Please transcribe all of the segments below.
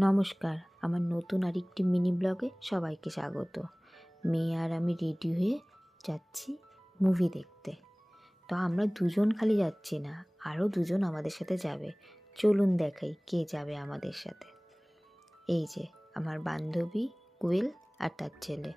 নমস্কার, আমার নতুন আরেকটি মিনি ব্লগে সবাইকে স্বাগত। মেয়ে আর আমি রেডি হয়ে যাচ্ছি মুভি দেখতে। তো আমরা দুজন খালি যাচ্ছি না, আরও দুজন আমাদের সাথে যাবে। চলুন দেখাই কে যাবে আমাদের সাথে। এই যে, আমার বান্ধবী কুয়েল আর তার ছেলে।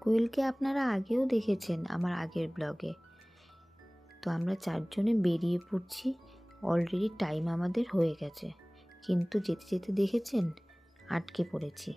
কুয়েলকে আপনারা আগেও দেখেছেন আমার আগের ব্লগে। তো আমরা চারজনে বেরিয়ে পড়ছি, অলরেডি টাইম আমাদের হয়ে গেছে। কিন্তু যেতে যেতে দেখেছেন আটকে পড়েছি।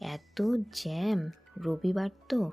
এত জ্যাম, রবিবার তো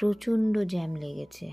প্রচণ্ড জ্যাম লেগেছে।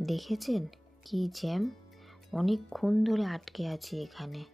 দেখেছেন কি জ্যাম? অনেকক্ষণ ধরে আটকে আছি এখানে।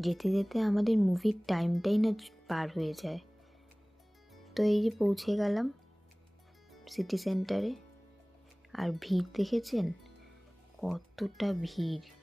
যেতে যেতে আমাদের মুভির টাইমটাই না পার হয়ে যায়। তো এই যে পৌঁছে গেলাম সিটি সেন্টারে। আর ভিড় দেখেছেন? কতটা ভিড়।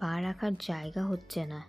পা রাখার জায়গা হচ্ছে না।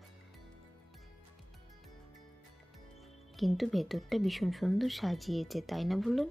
কিন্তু ভেতরটা ভীষণ সুন্দর সাজিয়েছে, তাই না বলুন?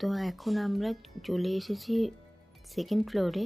তো এখন আমরা চলে এসেছি সেকেন্ড ফ্লোরে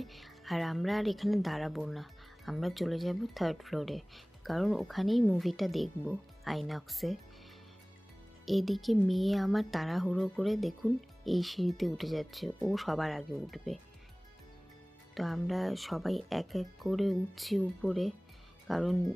আর আমরা আর এখানে দাঁড়াবো না। আমরা চলে যাব থার্ড ফ্লোরে কারণ ওখানেই মুভিটা দেখব আইনক্সে এদিকে মেয়ে আমার তাড়াহুড়ো করে দেখুন, এই সিঁড়িতে উঠে যাচ্ছে, ও সবার আগে উঠবে। আমরা সবাই এক এক করে উঠছি উপরে, কারণ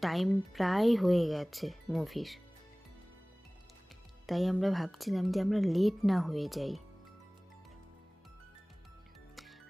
টাইম প্রায় হয়ে গেছে মুভির। তাই আমরা ভাবছিলাম যে আমরা লেট না হয়ে যাই।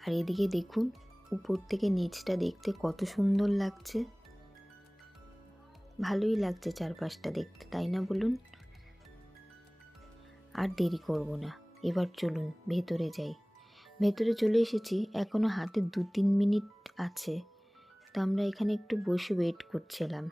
আর এদিকে দেখুন, উপর থেকে নিচটা দেখতে কত সুন্দর লাগছে। ভালোই লাগছে চারপাশটা দেখতে, তাই না বলুন? আর দেরি করব না, এবার চলুন, ভেতরে যাই। ভেতরে চলে এসেছি এখনও হাতে দু তিন মিনিট আছে। তো আমরা এখানে একটু বসে ওয়েট করছিলাম।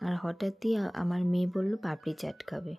আর হঠাৎই আমার মেয়ে বলল, পাপড়ি চাট খাবে।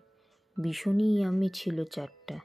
ভীষণই আমি ছিল চাটটা।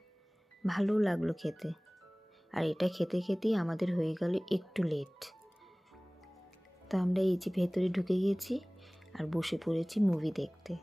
ভালো লাগল খেতে। আর এটা খেতে খেতেই আমাদের হয়ে গেল একটু লেট তো আমরা এই যে ভেতরে ঢুকে গিয়েছি আর বসে পড়েছি মুভি দেখতে।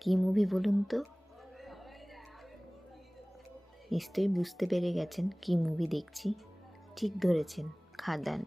কী মুভি বলুন তো? নিশ্চয়ই বুঝতে পেরে গেছেন কি মুভি দেখছি। ঠিক ধরেছেন, খাদান।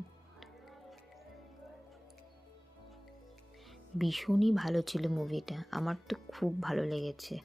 ভীষণই ভালো ছিল মুভিটা আমার তো খুব ভালো লেগেছে।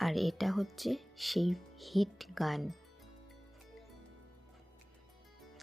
আর এটা হচ্ছে সেই হিট গান।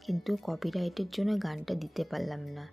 কিন্তু কপিরাইটের জন্য গানটা দিতে পারলাম না।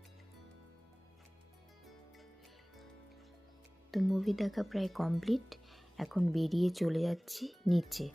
তো মুভি দেখা প্রায় কমপ্লিট এখন বেরিয়ে চলে যাচ্ছি নিচে।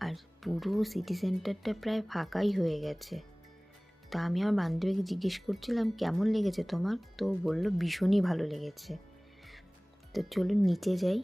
আর পুরো সিটি সেন্টারটা প্রায় ফাঁকাই হয়ে গেছে। তা আমি আমার বান্ধবীকে জিজ্ঞেস করছিলাম, কেমন লেগেছে তোমার? তো বলল, ভীষণই ভালো লেগেছে। তো চলুন নিচে যাই।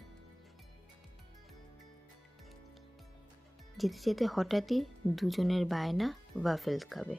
যেতে যেতে হঠাৎই দুজনের বায়না ওয়াফেল খাবে।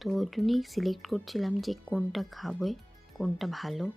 তো ওই সিলেক্ট করছিলাম যে কোনটা খাবে, কোনটা ভালো।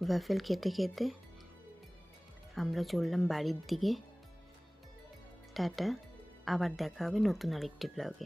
ওয়াফেল খেতে খেতে আমরা চললাম বাড়ির দিকে। টাটা আবার দেখা হবে নতুন আরেকটি ব্লগে